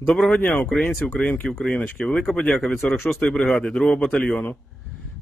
Доброго дня, українці, українки, україночки. Велика подяка від 46-ї бригади 2-го батальйону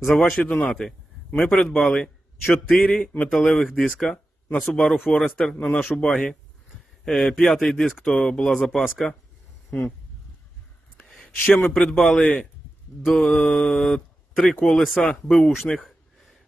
за ваші донати. Ми придбали 4 металевих диска на Subaru Forester на нашу багі. Е, П'ятий диск то була запаска. Ще ми придбали до, три колеса беушних.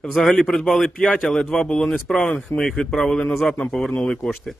Взагалі придбали 5, але два було несправних. Ми їх відправили назад, нам повернули кошти.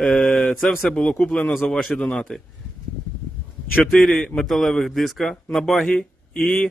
Е, Це все було куплено за ваші донати. 4 металевих диска на багі і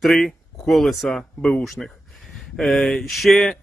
3 колеса беушних. Е, Ще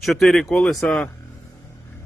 4 колеса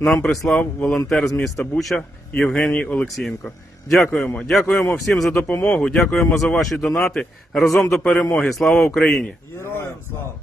нам прислав волонтер з міста Буча Євгеній Олексієнко. Дякуємо. Дякуємо всім за допомогу. Дякуємо за ваші донати. Разом до перемоги. Слава Україні! Героям слава!